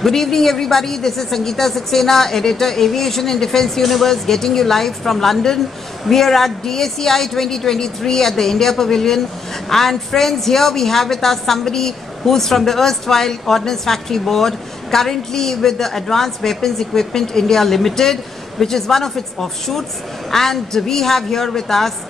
Good evening, everybody. This is Sangeeta Saxena, editor, Aviation and Defence Universe, getting you live from London. We are at DSEI 2023 at the India Pavilion. And friends, here we have with us somebody who's from the erstwhile Ordnance Factory Board, currently with the Advanced Weapons Equipment India Limited, which is one of its offshoots. And we have here with us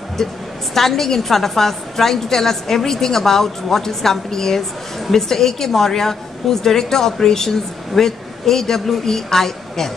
standing in front of us, trying to tell us everything about what his company is, Mr. A.K. Maurya, who's Director Operations with AWEIL.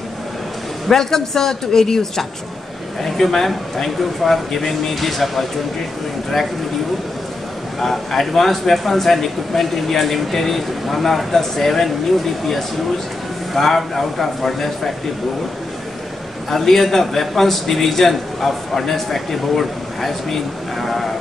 Welcome, sir, to ADU's chat room. Thank you, ma'am. Thank you for giving me this opportunity to interact with you. Uh, Advanced Weapons and Equipment India Limited is one of the seven new DPSUs carved out of Ordnance Factory Board Earlier, the weapons division of Ordnance Factory Board has been uh,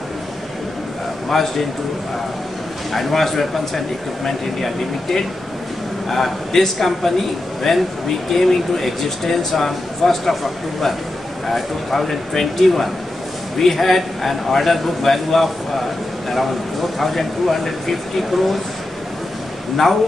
uh, merged into uh, Advanced Weapons and Equipment India Limited. Uh, this company, when we came into existence on 1st of October uh, 2021, we had an order book value of uh, around 4,250 crores. Now,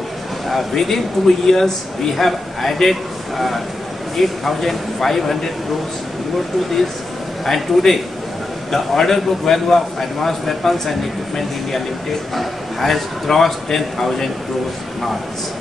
within two years, we have added 8,500 crores more to this and today the order book value of advanced weapons and equipment India Limited has crossed 10,000 crores marks.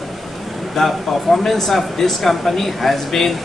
The performance of this company has been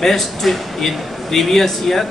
best in previous year.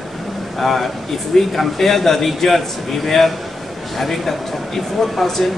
Uh, if we compare the results, we were having the 34%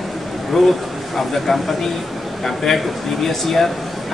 growth of the company compared to previous year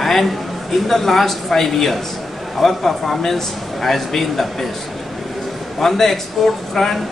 and in the last five years, our performance has been the best. On the export front,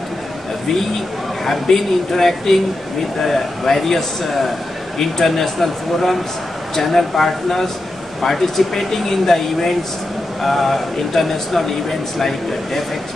we have been interacting with uh, various uh, international forums, channel partners, participating in the events, uh, international events like DEFEX,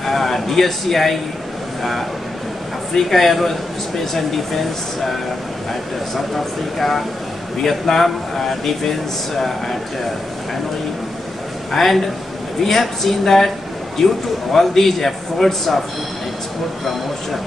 uh, Africa Aerospace and Defense at South Africa, Vietnam defense at Hanoi. And we have seen that due to all these efforts of export promotion,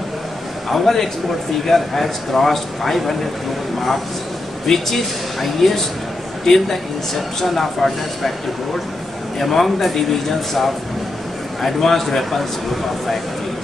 our export figure has crossed 500 crore marks, which is highest till the inception of Ordnance Factory Board among the divisions of Advanced Weapons Group of Factory.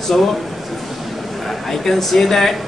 So, I can say that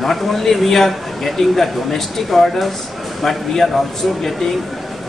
not only we are getting the domestic orders, but we are also getting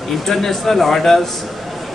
international orders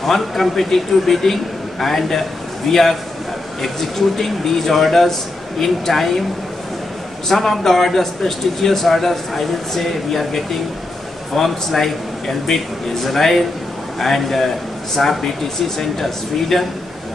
on competitive bidding and we are executing these orders in time. Some of the orders, prestigious orders, I will say we are getting firms like Elbit Israel and uh, BTC Center Sweden,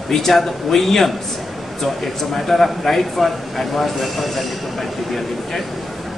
which are the OEMs so it's a matter of pride for Advanced Weapons and Equipment India Limited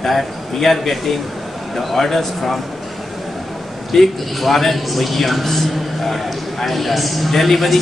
that we are getting the orders from big foreign OEMs uh, and uh, delivering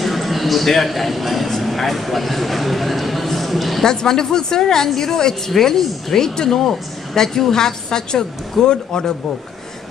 to their timelines and quality. That's wonderful, sir. And you know, it's really great to know that you have such a good order book.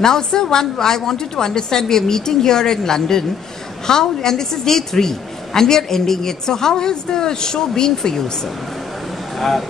Now, sir, one I wanted to understand. We are meeting here in London. How and this is day three and we are ending it. So, how has the show been for you, sir? Uh,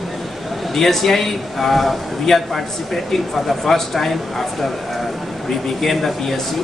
DSEI, uh, we are participating for the first time after uh, we became the PSC,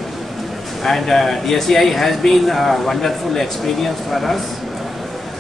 and uh, DSEI has been a wonderful experience for us.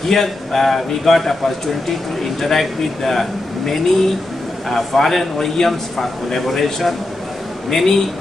Here, uh, we got opportunity to interact with uh, many uh, foreign OEMs for collaboration, many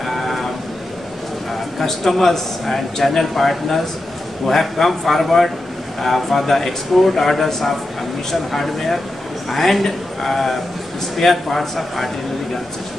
customers and channel partners who have come forward uh, for the export orders of ammunition hardware and uh, spare parts of artillery gun system.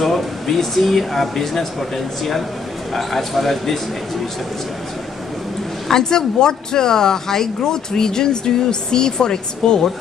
So we see a business potential uh, as far as this exhibition is concerned. And so what uh, high growth regions do you see for export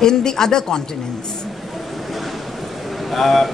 in the other continents? Uh,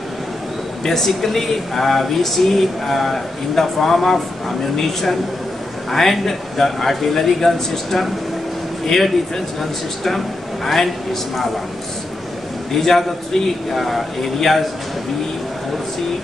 basically, uh, we see in the form of ammunition, and the artillery gun system, air defense gun system and small arms. These are the three uh, areas we foresee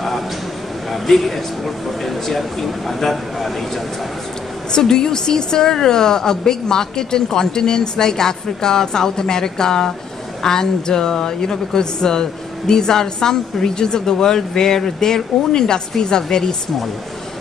uh, big export potential in other uh, regions also. So do you see, sir, uh, a big market in continents like Africa, South America, and uh, you know because uh, these are some regions of the world where their own industries are very small.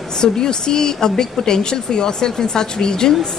So, do you see a big potential for yourself in such regions?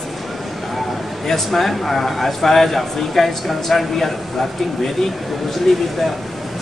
Yes, ma'am. Uh, as far as Africa is concerned, we are working very closely with the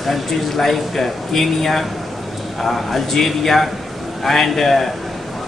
countries like uh, Kenya, uh, Algeria, and uh,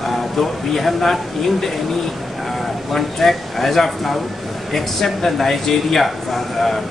uh, though we have not inked any uh, contract as of now, except the Nigeria for uh,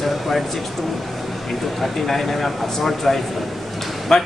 7.62 into 39 mm assault rifle. But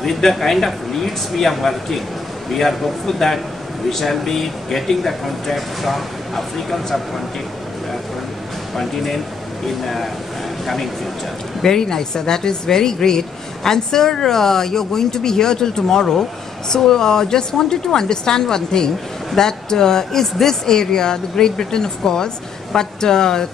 with the kind of leads we are working, we are hopeful that we shall be getting the contract from African subcontinent uh, continent in uh, uh, coming future. Very nice, sir. That is very great. And, sir, uh, you're going to be here till tomorrow. So, uh, just wanted to understand one thing that uh, is this area, the Great Britain, of course, but the,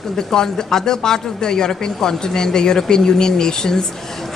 the other part of the European continent, the European Union nations,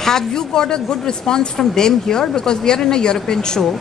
have you got a good response from them here? Because we are in a European show.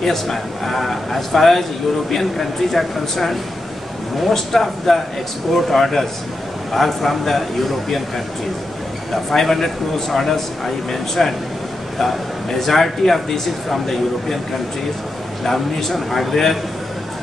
Yes, ma'am. Uh, as far as European countries are concerned, most of the export orders are from the European countries. The 500 crores orders I mentioned, the majority of this is from the European countries. The ammunition hardware,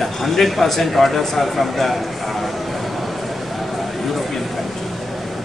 the 100% orders are from the uh, European countries.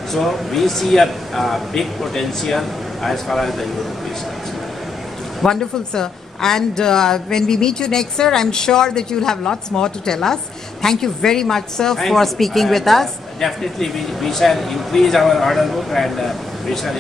So we see a, a big potential as far as the Europe is concerned. Wonderful, sir. And uh, when we meet you next, sir, I'm sure that you'll have lots more to tell us. Thank you very much, sir, Thank for you. speaking And, with uh, us. Definitely, we, we shall increase our order book and uh, we shall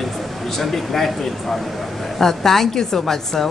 we shall be glad to inform you. Uh, thank you so much, sir.